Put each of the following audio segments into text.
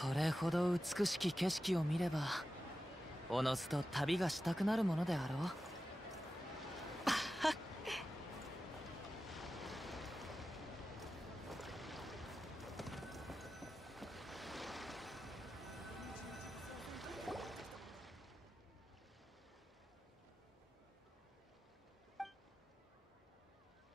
これほど美しき景色を見ればおのずと旅がしたくなるものであろう。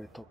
これ取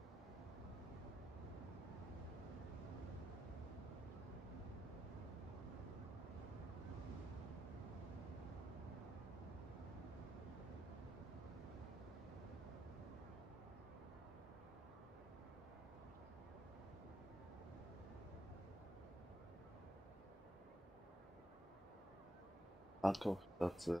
あと二つ。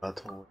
あと、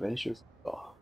練習するか。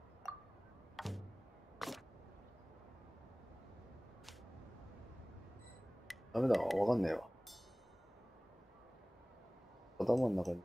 ダメだわ、わかんねえわ。頭の中に。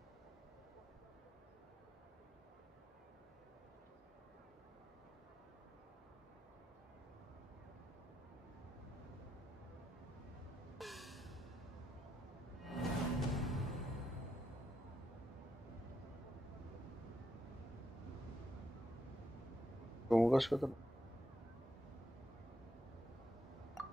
我说的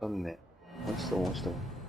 かし方も。残念。もう一度、もう一度。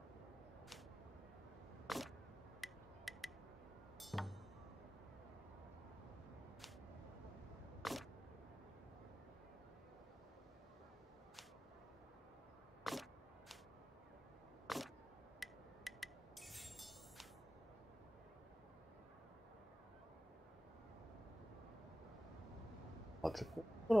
あ、そこから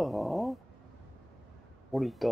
降りた。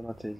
znaczy.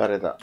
誰だ？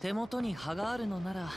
手元に葉があるのなら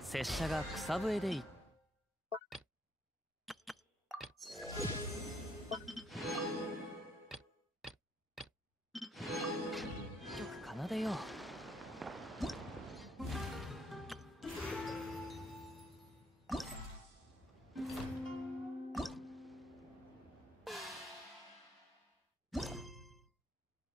拙者が草笛でい曲奏だよ。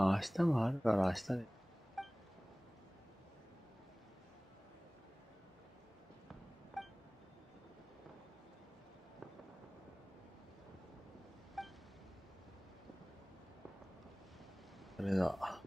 あ、明日もあるから明日で。それだ。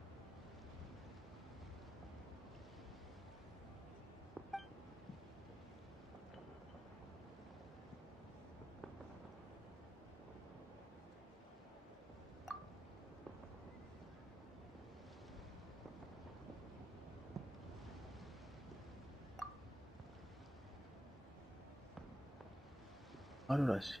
あるらしい。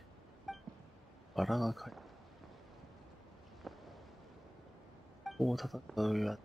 バラがかい。こう叩く上は。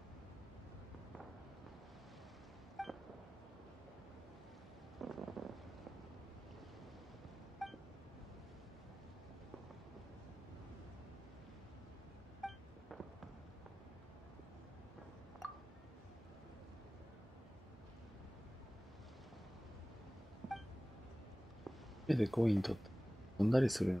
手でコイン取って飛んだりするよ。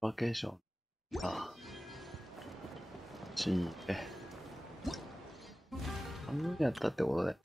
バケーション。ああ。ちいえ。半分やったってことで。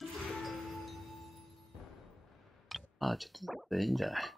ああ、ちょっとでいいんじゃない？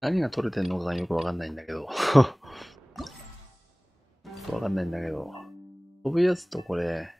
何が取れてんのかよくわかんないんだけど。わかんないんだけど。飛ぶやつとこれ、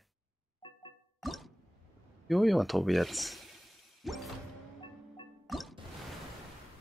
ヨーヨーが飛ぶやつ。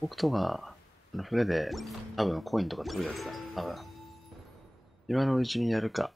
僕とが、あの、船で多分コインとか取るやつだ。多分。今のうちにやるか。